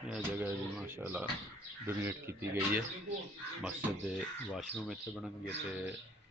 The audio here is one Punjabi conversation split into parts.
ਜਗ੍ਹਾ ਵੀ ਮਾਸ਼ਾਅੱਲਾ ਡੋਮੀਨੇਟ ਕੀਤੀ ਗਈ ਹੈ। ਮਸਜਿਦ ਦੇ ਵਾਸ਼ਰੂਮ ਇੱਥੇ ਬਣਨਗੇ ਤੇ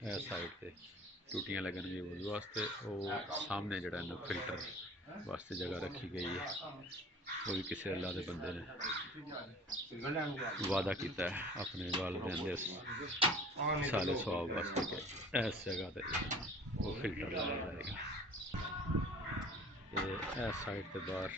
ਇਹ ਸਾਈਡ ਤੇ ਟੂਟੀਆਂ ਲੱਗਣਗੀਆਂ ਉਹਦੇ ਵਾਸਤੇ। ਉਹ ਸਾਹਮਣੇ ਜਿਹੜਾ ਇਹਨੂੰ ਫਿਲਟਰ ਵਾਸਤੇ ਜਗ੍ਹਾ ਰੱਖੀ ਗਈ ਹੈ। ਉਹ ਵੀ ਕਿਸੇ ਅੱਲਾ ਦੇ ਬੰਦੇ ਨੇ ਵਾਅਦਾ ਕੀਤਾ ਹੈ, ਆਪਣੇ ਵਾਲਿਦੈਨ ਦੇ ਸਾਲੇ ਸਵਾਬ ਵਾਸਤੇ ਕਿ ਇਸ ਜਗ੍ਹਾ ਤੇ ਉਹ ਫਿਲਟਰ ਲਾਇਆ ਜਾਏਗਾ। ਤੇ ਇਸ ਸਾਈਡ ਤੇ ਬਾਹਰ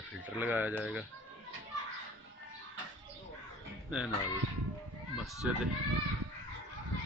ਫਿਲਟਰ ਲਗਾਇਆ ਜਾਏਗਾ। ਇਹ ਨਾਲ ਮਸਜਿਦ ਹੈ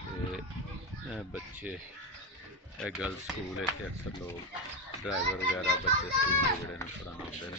ਤੇ ਬੱਚੇ, ਇਹ ਗਰਲ ਸਕੂਲ ਹੈ, ਇੱਥੇ ਅਕਸਰ ਲੋਕ ਡਰਾਈਵਰ ਵਗੈਰਾ ਬੱਚੇ ਸਕੂਲ ਦੇ ਜਿਹੜੇ ਨੇ ਪੜ੍ਹਨ ਆਉਂਦੇ ਨੇ।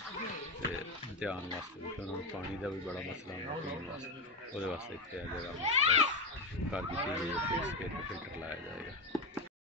ਤੇ ਇਮਤਿਹਾਨ ਵਾਸਤੇ ਵੀ ਉਹਨਾਂ ਨੂੰ ਪਾਣੀ ਦਾ ਵੀ ਬੜਾ ਮਸਲਾ ਹੁੰਦਾ ਪੀਣ ਵਾਸਤੇ। ਉਹਦੇ ਵਾਸਤੇ ਇੱਥੇ ਆ ਜਗ੍ਹਾ ਮੁਖਤਸ ਕਰ ਦਿੱਤੀ ਗਈ ਹੈ ਫਿਲਟਰ ਲਾਇਆ ਜਾਏਗਾ।